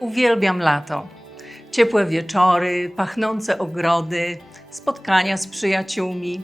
Uwielbiam lato. Ciepłe wieczory, pachnące ogrody, spotkania z przyjaciółmi.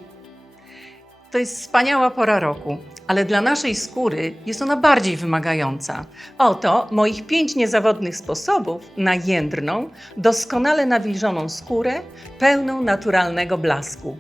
To jest wspaniała pora roku, ale dla naszej skóry jest ona bardziej wymagająca. Oto moich pięć niezawodnych sposobów na jędrną, doskonale nawilżoną skórę, pełną naturalnego blasku.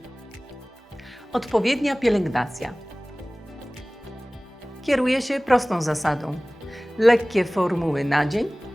Odpowiednia pielęgnacja. Kieruję się prostą zasadą. Lekkie formuły na dzień,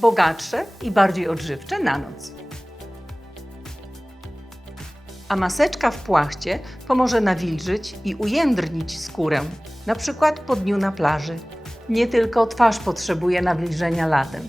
bogatsze i bardziej odżywcze na noc. A maseczka w płachcie pomoże nawilżyć i ujędrnić skórę, na przykład po dniu na plaży. Nie tylko twarz potrzebuje nawilżenia latem.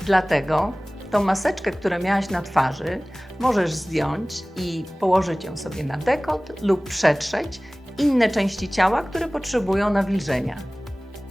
Dlatego tą maseczkę, którą miałaś na twarzy, możesz zdjąć i położyć ją sobie na dekolt lub przetrzeć inne części ciała, które potrzebują nawilżenia.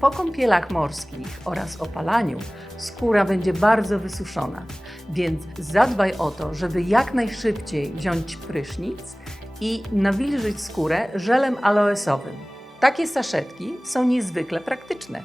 Po kąpielach morskich oraz opalaniu skóra będzie bardzo wysuszona, więc zadbaj o to, żeby jak najszybciej wziąć prysznic i nawilżyć skórę żelem aloesowym. Takie saszetki są niezwykle praktyczne.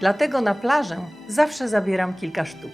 Dlatego na plażę zawsze zabieram kilka sztuk.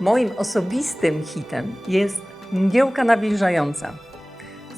Moim osobistym hitem jest mgiełka nawilżająca.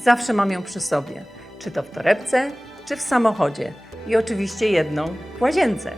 Zawsze mam ją przy sobie, czy to w torebce, czy w samochodzie i oczywiście jedną w łazience.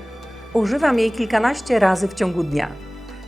Używam jej kilkanaście razy w ciągu dnia.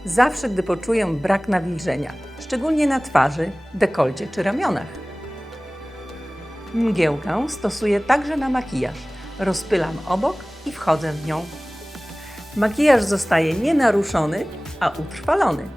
Zawsze, gdy poczuję brak nawilżenia, szczególnie na twarzy, dekolcie czy ramionach. Mgiełkę stosuję także na makijaż. Rozpylam obok i wchodzę w nią. Makijaż zostaje nienaruszony, a utrwalony.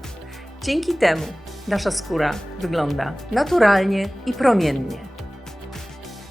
Dzięki temu nasza skóra wygląda naturalnie i promiennie.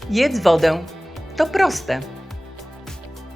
Jedz wodę. To proste.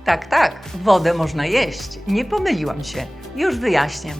Tak, tak, wodę można jeść. Nie pomyliłam się. Już wyjaśniam.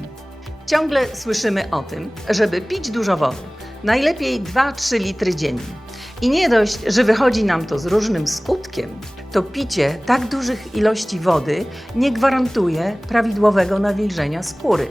Ciągle słyszymy o tym, żeby pić dużo wody. Najlepiej 2-3 litry dziennie. I nie dość, że wychodzi nam to z różnym skutkiem, to picie tak dużych ilości wody nie gwarantuje prawidłowego nawilżenia skóry.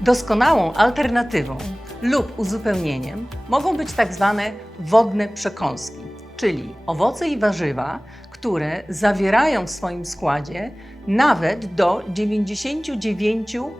Doskonałą alternatywą lub uzupełnieniem mogą być tak zwane wodne przekąski, czyli owoce i warzywa, które zawierają w swoim składzie nawet do 99%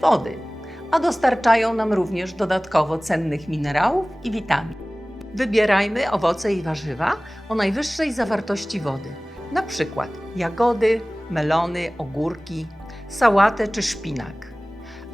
wody, a dostarczają nam również dodatkowo cennych minerałów i witamin. Wybierajmy owoce i warzywa o najwyższej zawartości wody, na przykład jagody, melony, ogórki, sałatę czy szpinak.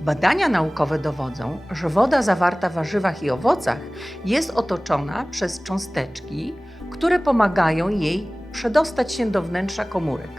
Badania naukowe dowodzą, że woda zawarta w warzywach i owocach jest otoczona przez cząsteczki, które pomagają jej przedostać się do wnętrza komórek.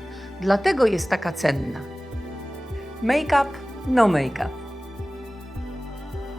Dlatego jest taka cenna. Make-up, no make-up.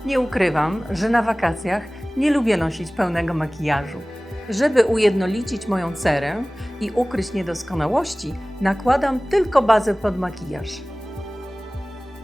Nie ukrywam, że na wakacjach nie lubię nosić pełnego makijażu. Żeby ujednolicić moją cerę i ukryć niedoskonałości, nakładam tylko bazę pod makijaż.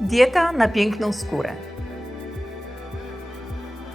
Dieta na piękną skórę.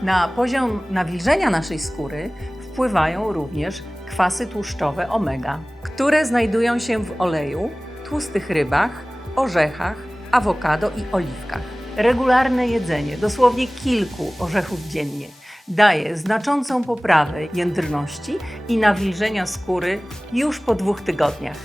Na poziom nawilżenia naszej skóry wpływają również kwasy tłuszczowe omega, które znajdują się w oleju, tłustych rybach, orzechach, awokado i oliwkach. Regularne jedzenie, dosłownie kilku orzechów dziennie, daje znaczącą poprawę jędrności i nawilżenia skóry już po dwóch tygodniach.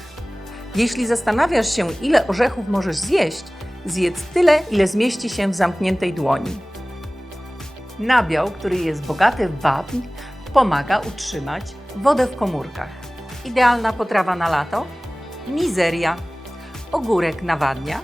Jeśli zastanawiasz się, ile orzechów możesz zjeść, zjedz tyle, ile zmieści się w zamkniętej dłoni. Nabiał, który jest bogaty w wapń, pomaga utrzymać wodę w komórkach. Idealna potrawa na lato? Mizeria. Ogórek nawadnia,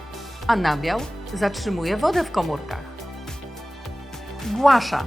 a nabiał zatrzymuje wodę w komórkach. Głasza.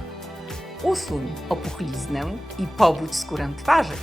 Usuń opuchliznę i pobudź skórę twarzy.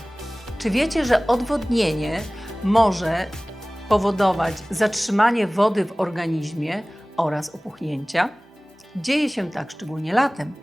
Czy wiecie, że odwodnienie może powodować zatrzymanie wody w organizmie oraz opuchnięcia? Dzieje się tak szczególnie latem.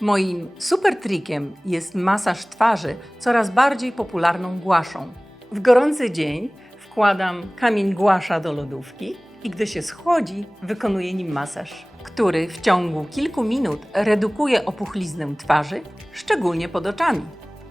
Moim super trikiem jest masaż twarzy coraz bardziej popularną głaszą. W gorący dzień wkładam kamień głasza do lodówki i gdy się schłodzi, wykonuję nim masaż, który w ciągu kilku minut redukuje opuchliznę twarzy, szczególnie pod oczami.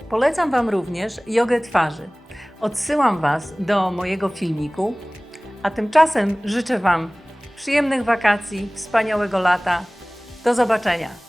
Polecam Wam również jogę twarzy. Odsyłam Was do mojego filmiku, a tymczasem życzę Wam przyjemnych wakacji, wspaniałego lata. Do zobaczenia!